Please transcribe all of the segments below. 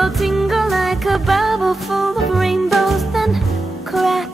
will tingle like a bubble full of rainbows, then crack.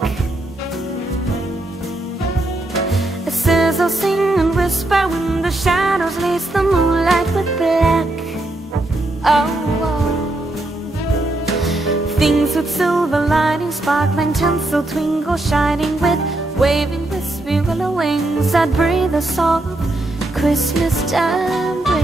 A sizzle, sing and whisper when the shadows lace the moonlight with black. Oh, oh. Things with silver lining, sparkling tinsel, twinkle, shining with waving wispy willow wings that breathe the song of Christmas time.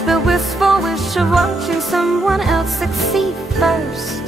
The wistful wish of watching someone else succeed first.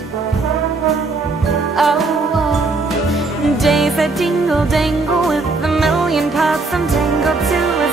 Oh, oh. days that dingle dangle with a million parts untangled to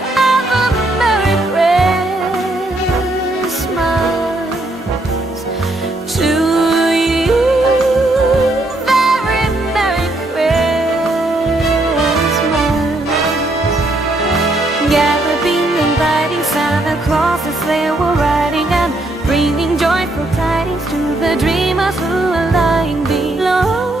they were riding and bringing joyful tidings to the dreamers who were lying below.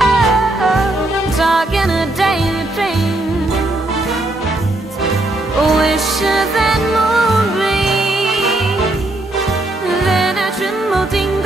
Oh, talking a daydream, wishes and moonbeams. Then I tremble, tingle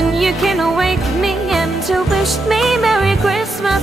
When you can awaken me and to wish me Merry Christmas